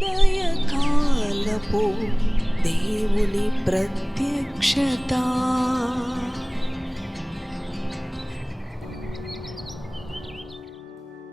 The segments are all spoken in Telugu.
ఉదయకాలపు దేవుని ప్రత్యక్షత.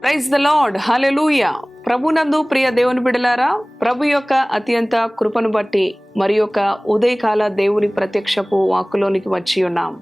ప్రైజ్ ద లార్డ్ హలెలూయ ప్రభునందు ప్రియ దేవుని బిడలారా ప్రభు యొక్క అత్యంత కృపను బట్టి మరి యొక్క ఉదయకాల దేవుని ప్రత్యక్షపు వాక్కులోనికి వచ్చి ఉన్నాం.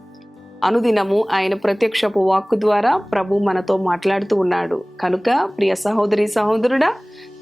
అనుదినము ఆయన ప్రత్యక్షపు వాక్కు ద్వారా ప్రభు మనతో మాట్లాడుతూ ఉన్నాడు. కనుక ప్రియ సహోదరి సహోదరుడా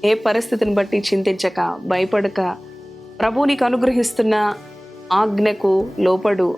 ఏ పరిస్థితిని బట్టి చింతించక భయపడక. ప్రభు నీకు అనుగ్రహిస్తున్న ఆజ్ఞకు లోపడు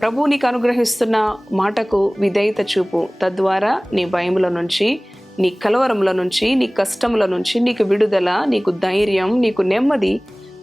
ప్రభు నీకు అనుగ్రహిస్తున్న మాటకు విధేయత చూపు. తద్వారా నీ భయముల నుంచి నీ కలవరముల నుంచి నీ కష్టముల నుంచి నీకు విడుదల నీకు ధైర్యం నీకు నెమ్మది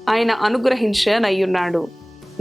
ఆయన అనుగ్రహించనయ్యున్నాడు.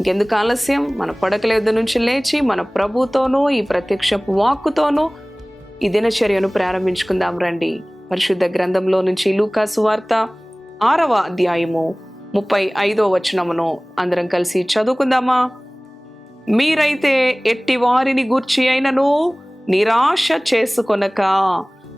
ఇంకెందుకు ఆలస్యం? మన పడకల యుద్ధ నుంచి లేచి మన ప్రభుతోనూ ఈ ప్రత్యక్షపు వాక్కుతోనూ ఈ దినచర్యను ప్రారంభించుకుందాం రండి. పరిశుద్ధ గ్రంథంలో నుంచి లూకాసు వార్త ఆరవ అధ్యాయము ముప్పై ఐదో వచనమును అందరం కలిసి చదువుకుందామా? మీరైతే ఎట్టి వారిని గూర్చి అయినను నిరాశ చేసుకొనక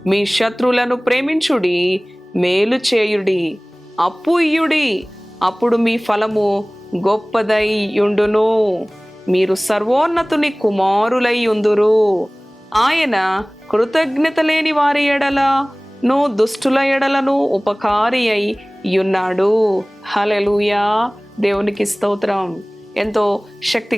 మీ శత్రువులను ప్రేమించుడి మేలు చేయుడి అప్పు ఇయ్యుడి అప్పుడు మీ ఫలము గొప్పదై యుండును మీరు సర్వోన్నతుని కుమారులై ఉందురు ఆయన కృతజ్ఞత లేని వారి ఎడలను దుష్టుల ఎడలను ఉపకారి అయి ఉన్నాడు హలలుయా దేవునికి స్తోత్రం. ఎంతో శక్తి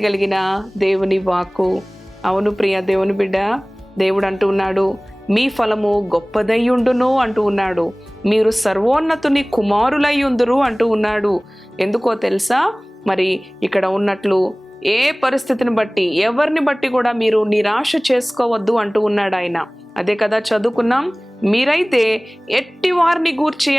కలిగిన దేవుని వాక్కు. అవును ప్రియ దేవుని బిడ్డ దేవుడు అంటూ ఉన్నాడు మీ ఫలము గొప్పదయ్యుండును అంటూ ఉన్నాడు. మీరు సర్వోన్నతుని కుమారులయ్యుందురు అంటూ ఉన్నాడు. ఎందుకో తెలుసా? మరి ఇక్కడ ఉన్నట్లు ఏ పరిస్థితిని బట్టి ఎవరిని బట్టి కూడా మీరు నిరాశ చేసుకోవద్దు అంటూ ఉన్నాడు ఆయన. అదే కదా చదువుకున్నాం? మీరైతే ఎట్టి వారిని గూర్చి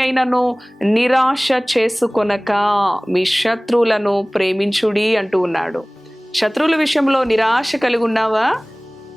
అయినను నిరాశ చేసుకొనక మీ శత్రువులను ప్రేమించుడి అంటూ ఉన్నాడు. శత్రువుల విషయంలో నిరాశ కలిగి ఉన్నావా?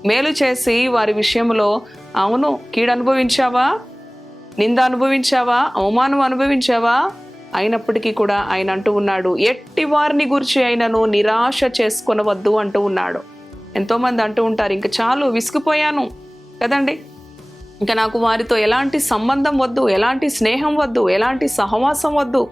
మేలు చేసి వారి విషయంలో అవును కీడు అనుభవించావా నింద అనుభవించావా? అవమానం అనుభవించావా? అయినప్పటికీ కూడా ఆయన అంటూ ఉన్నాడు ఎట్టి వారిని గురించి అయినను నిరాశ చేసుకొనవద్దు అంటూ ఉన్నాడు. ఎంతోమంది అంటూ ఉంటారు ఇంకా చాలు విసిగిపోయాను కదండి. ఇంకా నాకు వారితో ఎలాంటి సంబంధం వద్దు ఎలాంటి స్నేహం వద్దు ఎలాంటి సహవాసం వద్దు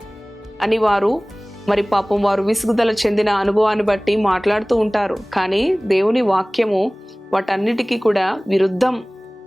అని వారు మరి పాపం వారు విసుగుదల చెందిన అనుభవాన్ని బట్టి మాట్లాడుతూ ఉంటారు. కానీ దేవుని వాక్యము వాటన్నిటికీ కూడా విరుద్ధం.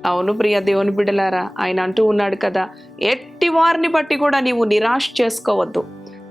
అవును ప్రియ దేవుని బిడ్డలారా ఆయన అంటూ ఉన్నాడు కదా ఎట్టి వారిని బట్టి కూడా నీవు నిరాశ చేసుకోవద్దు.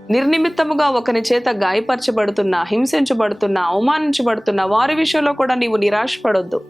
నిర్నిమిత్తముగా ఒకని చేత గాయపరచబడుతున్నా హింసించబడుతున్నా అవమానించబడుతున్నా వారి విషయంలో కూడా నీవు నిరాశపడొద్దు.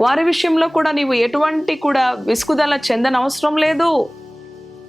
వారి విషయంలో కూడా నీవు ఎటువంటి కూడా విసుగుదల చెందనవసరం లేదు.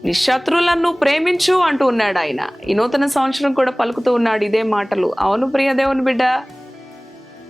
నీ శత్రువులను ప్రేమించు అంటూ ఉన్నాడు ఆయన. ఈ నూతన సంవత్సరం కూడా పలుకుతూ ఉన్నాడు ఇదే మాటలు. అవును ప్రియ దేవుని బిడ్డ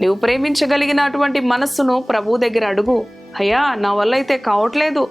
నీవు ప్రేమించగలిగినటువంటి మనస్సును ప్రభు దగ్గర అడుగు. అయ్యా నా వల్ల అయితే కావట్లేదు.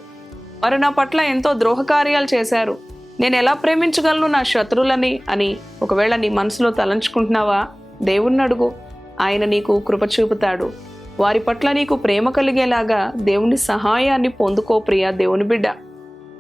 వారు నా పట్ల ఎంతో ద్రోహకార్యాలు చేశారు. నేను ఎలా ప్రేమించగలను నా శత్రువులని అని ఒకవేళ నీ మనసులో తలంచుకుంటున్నావా? దేవుణ్ణి అడుగు. ఆయన నీకు కృప చూపుతాడు. వారి పట్ల నీకు ప్రేమ కలిగేలాగా దేవుని సహాయాన్ని పొందుకో ప్రియ దేవుని బిడ్డ.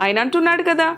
ఆయన అంటున్నాడు కదా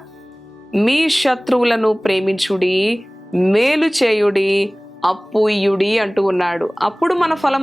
మీ శత్రువులను ప్రేమించుడి మేలు చేయుడి అప్పు ఇయుడి అంటూ ఉన్నాడు. అప్పుడు మన ఫలం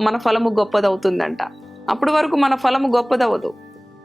మన ఫలము గొప్పదవుతుందంట. అప్పుడు వరకు మన ఫలము గొప్పదవదు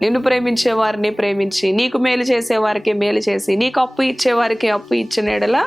నిన్ను ప్రేమించే వారిని ప్రేమించి నీకు మేలు చేసేవారికి మేలు చేసి నీకు అప్పు ఇచ్చేవారికి అప్పు ఇచ్చిన ఎడల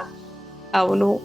అవును.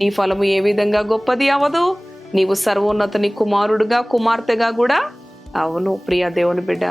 నీ ఫలము ఏ విధంగా గొప్పది అవదు నీవు సర్వోన్నతని కుమారుడుగా కుమార్తెగా కూడా అవును. ప్రియ దేవుని బిడ్డ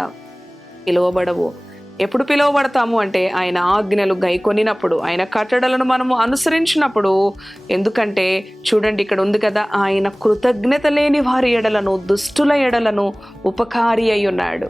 పిలువబడవు. ఎప్పుడు పిలువబడతాము అంటే ఆయన ఆజ్ఞలు గైకొనినప్పుడు ఆయన కట్టడలను మనము అనుసరించినప్పుడు. ఎందుకంటే చూడండి ఇక్కడ ఉంది కదా ఆయన కృతజ్ఞత లేని వారి ఎడలను దుష్టుల ఎడలను ఉపకారి అయి ఉన్నాడు.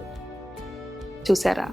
చూసారా?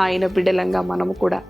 ఆయన బిడ్డలంగా మనము కూడా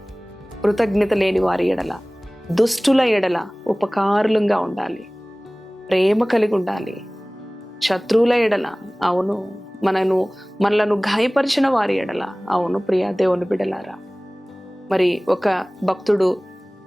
కృతజ్ఞత లేని వారి ఎడల దుష్టుల ఎడల ఉపకారులంగా ఉండాలి. ప్రేమ కలిగి ఉండాలి. శత్రువుల ఎడల అవును. మనను మనలను గాయపరిచిన వారి ఎడల. అవును ప్రియ దేవుని బిడలారా. మరి ఒక భక్తుడు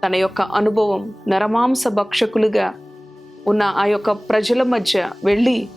తన యొక్క అనుభవం నరమాంస భక్షకులుగా ఉన్న ఆ యొక్క ప్రజల మధ్య వెళ్ళి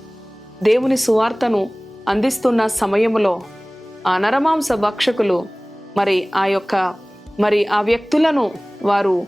దేవుని సువార్తను అందిస్తున్న సమయంలో ఆ నరమాంస భక్షకులు మరి ఆ యొక్క మరి ఆ వ్యక్తులను వారు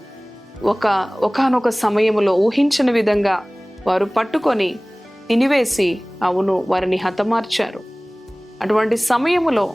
ఒక ఒకనొక సమయంలో ఊహించిన విధంగా వారు పట్టుకొని తినివేసి అవును వారిని హతమార్చారు. అటువంటి సమయములో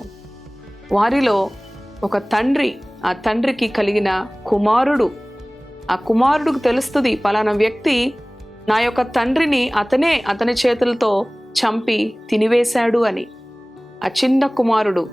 వారిలో ఒక తండ్రి ఆ తండ్రికి కలిగిన కుమారుడు ఆ కుమారుడికి తెలుస్తుంది పలానా వ్యక్తి నా యొక్క తండ్రిని అతనే అతని చేతులతో చంపి తినివేశాడు అని. ఆ చిన్న కుమారుడు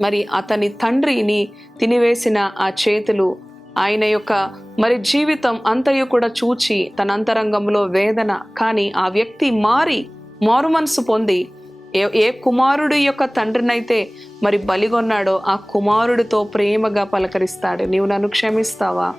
మరి అతని తండ్రిని తినివేసిన ఆ చేతులు ఆయన యొక్క మరి జీవితం అంతయు కూడా చూచి తన అంతరంగంలో వేదన కానీ ఆ వ్యక్తి మారి మారుమనసు పొంది ఏ ఏ కుమారుడు యొక్క తండ్రినైతే మరి బలిగొన్నాడో ఆ కుమారుడితో ప్రేమగా పలకరిస్తాడు. నీవు నన్ను క్షమిస్తావా?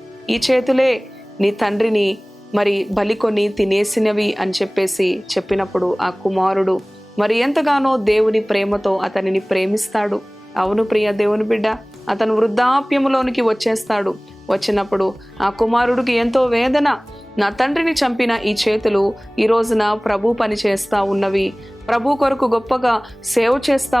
ఈ చేతులే నీ తండ్రిని మరి బలికొని తినేసినవి అని చెప్పేసి చెప్పినప్పుడు ఆ కుమారుడు మరి ఎంతగానో దేవుని ప్రేమతో అతనిని ప్రేమిస్తాడు. అవును ప్రియ దేవుని బిడ్డ అతను వృద్ధాప్యములోనికి వచ్చేస్తాడు. వచ్చినప్పుడు ఆ కుమారుడికి ఎంతో వేదన. నా తండ్రిని చంపిన ఈ చేతులు ఈ రోజున ప్రభు పని చేస్తూ ఉన్నవి. ప్రభు కొరకు గొప్పగా సేవ చేస్తా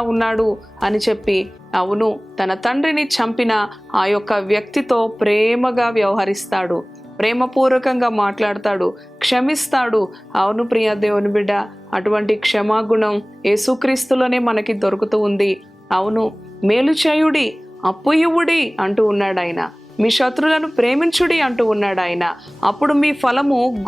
ఉన్నాడు అని చెప్పి అవును తన తండ్రిని చంపిన ఆ యొక్క వ్యక్తితో ప్రేమగా వ్యవహరిస్తాడు. ప్రేమపూర్వకంగా మాట్లాడతాడు క్షమిస్తాడు. అవును ప్రియ దేవుని బిడ్డ అటువంటి క్షమాగుణం యేసుక్రీస్తులోనే మనకి దొరుకుతూ ఉంది. అవును మేలుచేయుడి అప్పు ఇవ్వుడి అంటూ ఉన్నాడు ఆయన మీ శత్రులను ప్రేమించుడి అంటూ ఉన్నాడు ఆయన అప్పుడు మీ ఫలము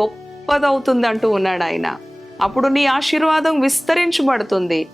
గొప్పదవుతుంది అంటూ ఉన్నాడు ఆయన అప్పుడు నీ ఆశీర్వాదం విస్తరించబడుతుంది.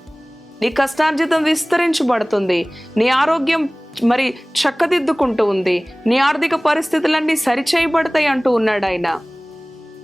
నీ కష్టార్జితం విస్తరించబడుతుంది. నీ ఆరోగ్యం మరి చక్కదిద్దుకుంటూ ఉంది. నీ ఆర్థిక పరిస్థితులన్నీ సరిచేయబడతాయి అంటూ ఉన్నాడు ఆయన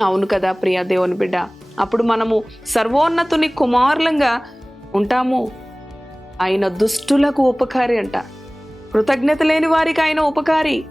అవును కదా ప్రియా దేవుని బిడ్డ. అప్పుడు మనము సర్వోన్నతుని కుమారులంగా ఉంటాము. ఆయన దుష్టులకు ఉపకారి అంట. కృతజ్ఞత లేని వారికి ఆయన ఉపకారి.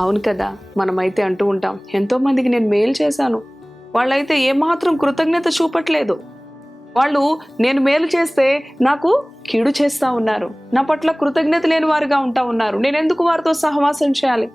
అవును కదా మనమైతే అంటూ ఉంటాం ఎంతోమందికి నేను మేలు చేశాను. వాళ్ళైతే ఏమాత్రం కృతజ్ఞత చూపట్లేదు. వాళ్ళు నేను మేలు చేస్తే నాకు కీడు చేస్తూ ఉన్నారు. నా పట్ల కృతజ్ఞత లేని వారుగా ఉంటా ఉన్నారు. నేను ఎందుకు వారితో సహవాసం చేయాలి?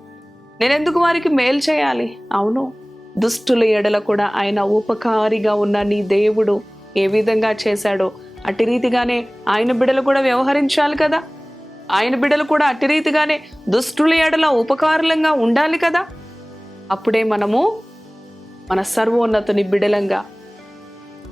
నేనెందుకు వారికి మేలు చేయాలి? అవును దుష్టుల ఎడల కూడా ఆయన ఉపకారిగా ఉన్న నీ దేవుడు ఏ విధంగా చేశాడో అటు రీతిగానే ఆయన బిడలు కూడా వ్యవహరించాలి కదా. ఆయన బిడలు కూడా అట్టి రీతిగానే దుష్టుల ఎడల ఉపకారులంగా ఉండాలి కదా. అప్పుడే మనము మన సర్వోన్నతుని బిడలంగా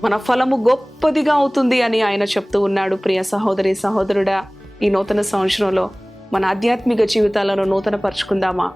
మన ఫలము గొప్పదిగా అవుతుంది అని ఆయన చెప్తూ ఉన్నాడు. ప్రియ సహోదరి సహోదరుడా ఈ నూతన సంవత్సరంలో మన ఆధ్యాత్మిక జీవితాలను నూతన పరుచుకుందామా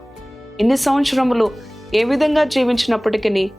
ఇన్ని సంవత్సరములు ఏ విధంగా జీవించినప్పటికీ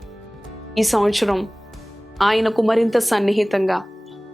ఈ సంవత్సరం ఆయనకు మరింత సన్నిహితంగా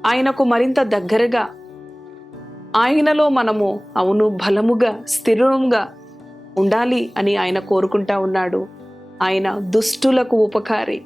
ఆయనకు మరింత దగ్గరగా ఆయనలో మనము అవును బలముగా స్థిరంగా ఉండాలి అని ఆయన కోరుకుంటా ఉన్నాడు. ఆయన దుష్టులకు ఉపకారి.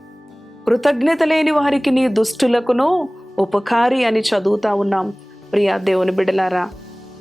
కృతజ్ఞత లేని వారికి నీ దుష్టులకునో ఉపకారి అని చదువుతా ఉన్నాం. ప్రియా దేవుని బిడలారా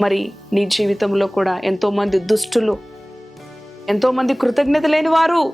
మరి నీ జీవితంలో కూడా ఎంతోమంది దుష్టులు ఎంతోమంది కృతజ్ఞత లేని వారు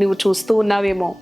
నీవు చూస్తూ ఉన్నావేమో.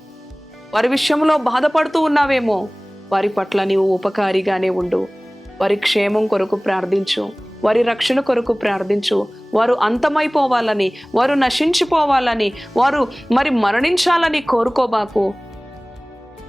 వారి విషయంలో బాధపడుతూ ఉన్నావేమో. వారి పట్ల నీవు ఉపకారిగానే ఉండు. వారి క్షేమం కొరకు ప్రార్థించు. వారి రక్షణ కొరకు ప్రార్థించు. వారు అంతమైపోవాలని వారు నశించిపోవాలని వారు మరి మరణించాలని కోరుకోబాకు.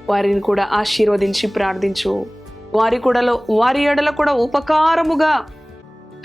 వారిని కూడా ఆశీర్వదించి ప్రార్థించు. వారి కూడాలో వారి ఎడల కూడా ఉపకారముగా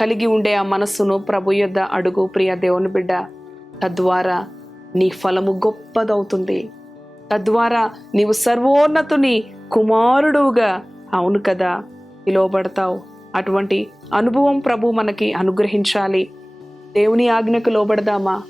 కలిగి ఉండే ఆ మనస్సును ప్రభు యొద్ద అడుగు ప్రియ దేవుని బిడ్డ. తద్వారా నీ ఫలము గొప్పదవుతుంది. తద్వారా నీవు సర్వోన్నతుని కుమారుడుగా అవును కదా. పిలువబడతావు అటువంటి అనుభవం ప్రభు మనకి అనుగ్రహించాలి. దేవుని ఆజ్ఞకు లోబడదామా?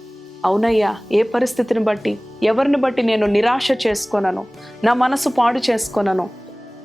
అవునయ్యా ఏ పరిస్థితిని బట్టి? ఎవరిని బట్టి నేను నిరాశ చేసుకొనను? నా మనసు పాడు చేసుకొనను?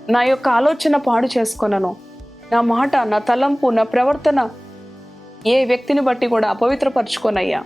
నా యొక్క ఆలోచన పాడు చేసుకొనను? నా మాట నా తలంపు నా ప్రవర్తన ఏ వ్యక్తిని బట్టి కూడా అపవిత్రపరచుకోనయ్యా?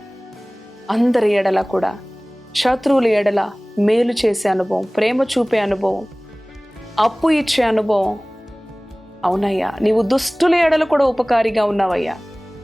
అందరి ఎడల కూడా. శత్రువుల ఎడల మేలు చేసే అనుభవం ప్రేమ చూపే అనుభవం అప్పు ఇచ్చే అనుభవం అవునయ్యా నీవు దుష్టుల ఎడలు కూడా ఉపకారిగా ఉన్నావయ్యా.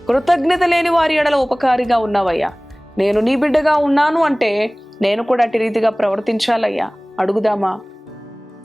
కృతజ్ఞత లేని వారి ఎడల ఉపకారిగా ఉన్నావయ్యా. నేను నీ బిడ్డగా ఉన్నాను అంటే నేను కూడా అటు రీతిగా ప్రవర్తించాలయ్యా. అడుగుదామా?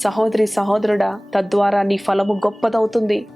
సహోదరి సహోదరుడా తద్వారా నీ ఫలము గొప్పదవుతుంది.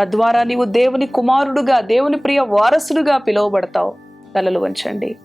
తద్వారా నీవు దేవుని కుమారుడుగా దేవుని ప్రియ వారసుడుగా పిలువబడతావు. తలలు వంచండి.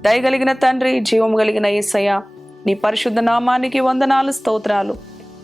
దయగలిగిన తండ్రి జీవం కలిగిన ఏసయ్య నీ పరిశుద్ధ నామానికి వందనాలు స్తోత్రాలు.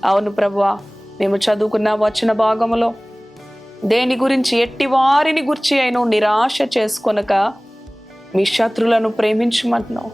అవును ప్రభువా మేము చదువుకున్న వచ్చిన భాగంలో దేని గురించి ఎట్టి వారిని గుర్చి అయినో నిరాశ చేసుకొనక మీ శత్రులను ప్రేమించమంటున్నావు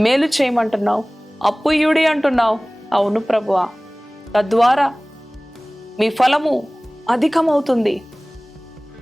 మేలు చేయమంటున్నావు అప్పుయుడి అంటున్నావు. అవును ప్రభువ తద్వారా మీ ఫలము అధికమవుతుంది.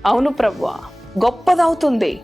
అవును ప్రభువ గొప్పదవుతుంది.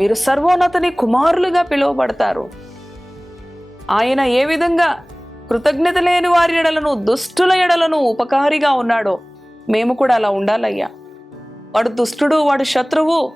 మీరు సర్వోన్నతని కుమారులుగా పిలువబడతారు. ఆయన ఏ విధంగా కృతజ్ఞత లేని వారి ఎడలను దుష్టుల ఎడలను ఉపకారిగా ఉన్నాడో మేము కూడా అలా ఉండాలయ్యా. వాడు దుష్టుడు వాడు శత్రువు.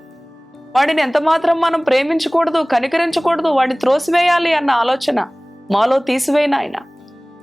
వాడిని ఎంతమాత్రం మనం ప్రేమించకూడదు కనికరించకూడదు వాడిని త్రోసివేయాలి అన్న ఆలోచన మాలో తీసివేయిన ఆయన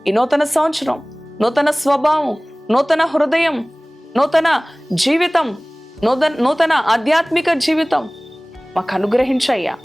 ఈ నూతన సంవత్సరం నూతన స్వభావం నూతన హృదయం నూతన జీవితం నూతన నూతన ఆధ్యాత్మిక జీవితం మాకు అనుగ్రహించయ్యా.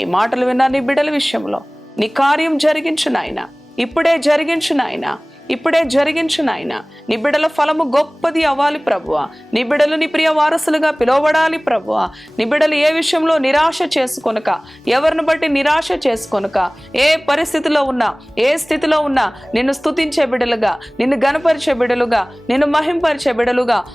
ఈ మాటలు విన్నా నీ బిడ్డల విషయంలో నీ కార్యం జరిగించు నాయన. ఇప్పుడే జరిగించు నాయన ఇప్పుడే జరిగించు నాయన. నీ బిడల ఫలము గొప్పది అవ్వాలి ప్రభువ. నీ బిడలు నీ ప్రియ వారసులుగా పిలువబడాలి ప్రభువ. నీ బిడలు ఏ విషయంలో నిరాశ చేసుకొనక ఎవరిని బట్టి నిరాశ చేసుకొనక ఏ పరిస్థితిలో ఉన్నా ఏ స్థితిలో ఉన్నా నిన్ను స్థుతించే బిడలుగా నిన్ను గనపరిచే బిడలుగా నిన్ను మహింపరిచే బిడలుగా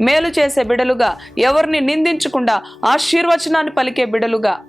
మేలు చేసే బిడలుగా ఎవరిని నిందించకుండా ఆశీర్వచనాన్ని పలికే బిడలుగా.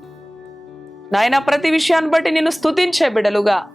నాయన ప్రతి విషయాన్ని బట్టి నిన్ను స్థుతించే బిడలుగా.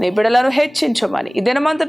నీ బిడలను హెచ్చించమని ఈ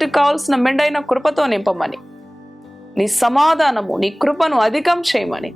కావాల్సిన మెండైన కృపతో నింపమని నీ సమాధానము నీ కృపను అధికం చేయమని.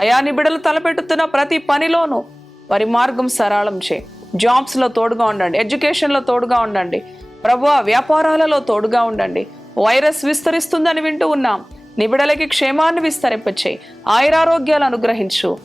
అయా నీ బిడలు తలపెట్టుతున్న ప్రతి పనిలోనూ వారి మార్గం సరళం చేయి. జాబ్స్లో తోడుగా ఉండండి ఎడ్యుకేషన్లో తోడుగా ఉండండి ప్రభు వ్యాపారాలలో తోడుగా ఉండండి. వైరస్ విస్తరిస్తుందని వింటూ ఉన్నాం. నీ బిడలకి క్షేమాన్ని విస్తరింపచేయి. ఆయురారోగ్యాలు అనుగ్రహించు.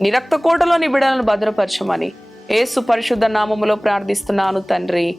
నీ రక్తకోటలో నీ బిడలను భద్రపరచమని. ఏసు పరిశుద్ధ నామములో ప్రార్థిస్తున్నాను తండ్రి.